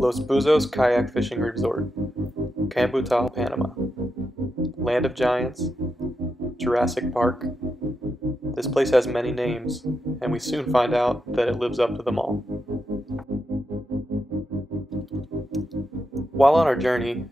Los Buzos Kayak Fishing Resort, Cambutal, Panama. Land of Giants, Jurassic Park. This place has many names, and we soon find out that it lives up to them all. While on our journey,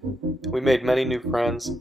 we made many new friends.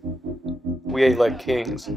We ate like kings.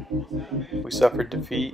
We suffered defeat.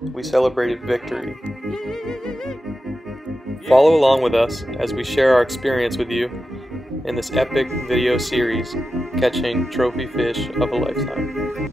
We celebrated victory. Follow along with us as we share our experience with you in this epic video series, Catching Trophy Fish of a Lifetime.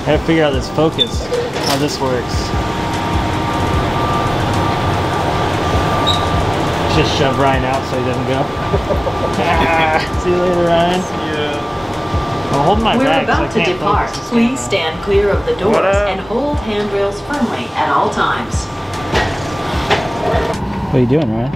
I gotta figure out this focus, how this works. Just shove Ryan out so he doesn't go. Ah, see you later, Ryan. Yeah. I'm holding my We're bag, so I about to can't depart. focus Please stand clear of the doors and hold handrails firmly at all times. What are you doing, Ryan?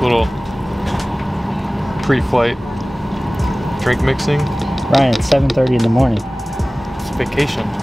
Little pre-flight drink mixing. Ryan, it's 7.30 in the morning. It's vacation.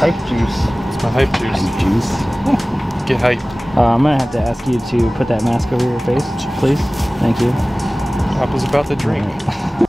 Hype juice. It's my hype juice. Juice. Get hype. Uh, I'm gonna have to ask you to put that mask over your face, please. Thank you. I was about to drink.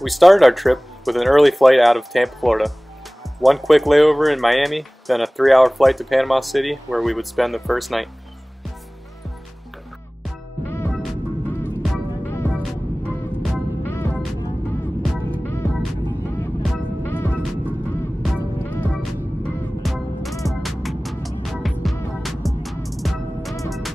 We started our trip with an early flight out of Tampa, Florida. One quick layover in Miami, then a three hour flight to Panama City where we would spend the first night.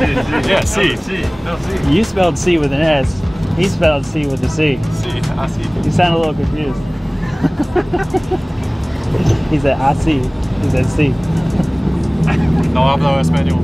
Yeah, see. You spelled C with an S. He spelled C with a C. See, I. You sound a little confused. he said, I see. He said, C. No hablo español.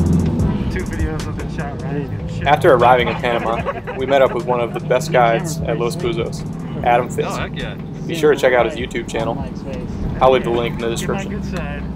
Two videos have been shot, right? After arriving in Panama, we met up with one of the best guides at Los Buzos, Adam Fisk. yeah. Be sure to check out his YouTube channel. I'll leave the link in the description.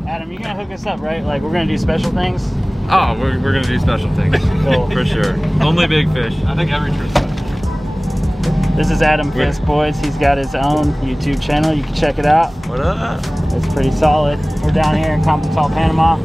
Adam, you're gonna hook us up, right? Like we're gonna do special things. Oh, we're, we're gonna do special things. Cool. For sure. Only big fish. I think every trip's special. This is Adam Fisk, boys. He's got his own YouTube channel. You can check it out. What up? It's pretty solid. We're down here in Cambutal, Panama.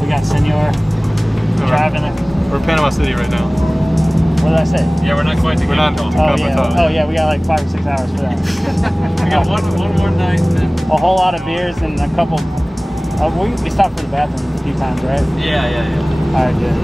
We got Senor driving it. We're in Panama City right now. What did I say? Yeah, we're not quite to We're not- Oh yeah. Oh yeah. We got like five or six hours for that. We got one, one more night and then. a whole lot of beers and a couple. Uh, we, we stopped for the bathroom a few times, right? Yeah, yeah, yeah. All right, good.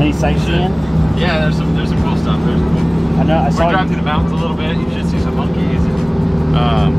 Any sightseeing? Yeah, there's some there's some cool stuff. There's, I know. I we're saw. driving through the mountains a little bit. You should see some monkeys. Um,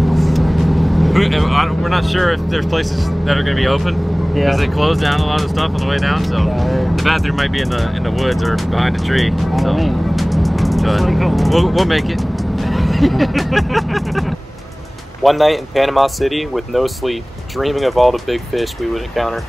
we, we're not sure if there's places that are going to be open Yeah. because they closed down a lot of stuff on the way down. So Yeah, the bathroom might be in the in the woods or behind a tree. I So, mean, but Really cool. we'll, we'll make it. One night in Panama City with no sleep, dreaming of all the big fish we would encounter.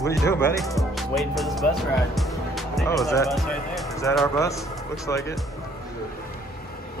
What are you doing, buddy? just waiting for this bus ride. Oh, is that- bus right there? Is that our bus? Looks like it.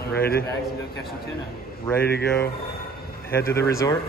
Ready? Bags and go catch some tuna. ready to go head to the resort.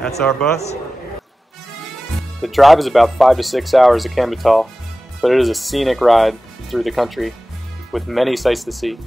That's our bus. The drive is about five to six hours to Cambutal, but it is a scenic ride through the country with many sights to see.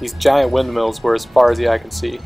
These giant windmills were as far as the eye can see.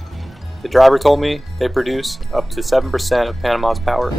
The driver told me they produce up to 7% of Panama's power.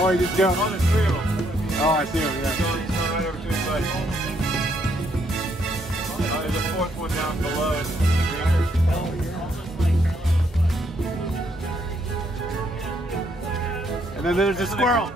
Oh, he just jumped. Oh, I see him, yeah. Oh, there's a fourth one down below. And then there's a squirrel.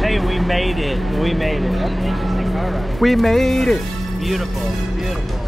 Hey, we made it. We made it. That's an interesting car ride. we made it. Beautiful. Beautiful.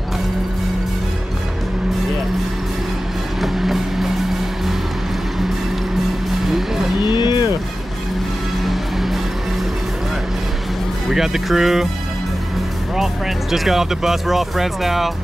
Yeah. Yeah. We got the crew. We're all friends. Just got off the bus. We're all friends now.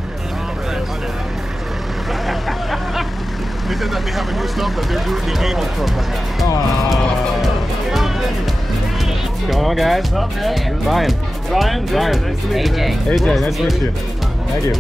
They said that they have a new stuff that they're doing the able program. What's going on, guys? Ryan. Ryan, Ryan. nice to meet you. AJ, nice to meet you. Thank you.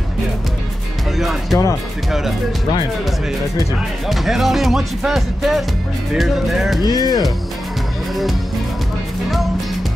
How's it going? What's going on? Dakota. Ryan. Nice to meet you. Nice to meet you. Head on in once you pass the test. Beers in there. Yeah.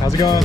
How's it going?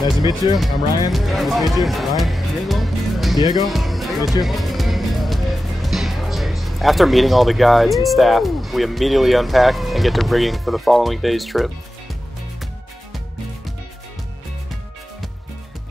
Nice to meet you. I'm Ryan. Nice to meet you. Ryan. Diego. Diego. Nice to meet you. After meeting all the guides and staff, we immediately unpack and get to rigging for the following day's trip.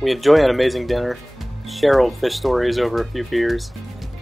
We enjoy an amazing dinner, share old fish stories over a few beers,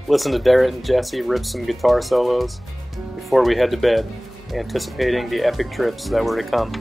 listen to Darrett and Jesse rip some guitar solos before we head to bed, anticipating the epic trips that were to come.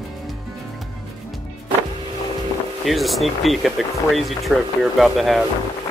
Here's a sneak peek at the crazy trip we're about to have.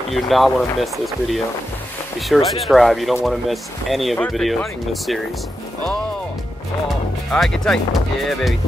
You do not want to miss this video. Be sure to subscribe, you don't want to miss any of the videos from this series. Oh, oh. All right, get tight. Yeah, baby.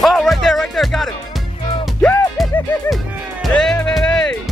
Oh, right there, right there. Got him. Yeah, baby.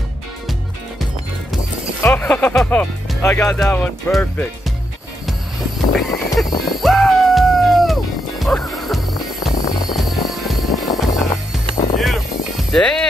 Oh, I got that one. Perfect. Woo! Dang.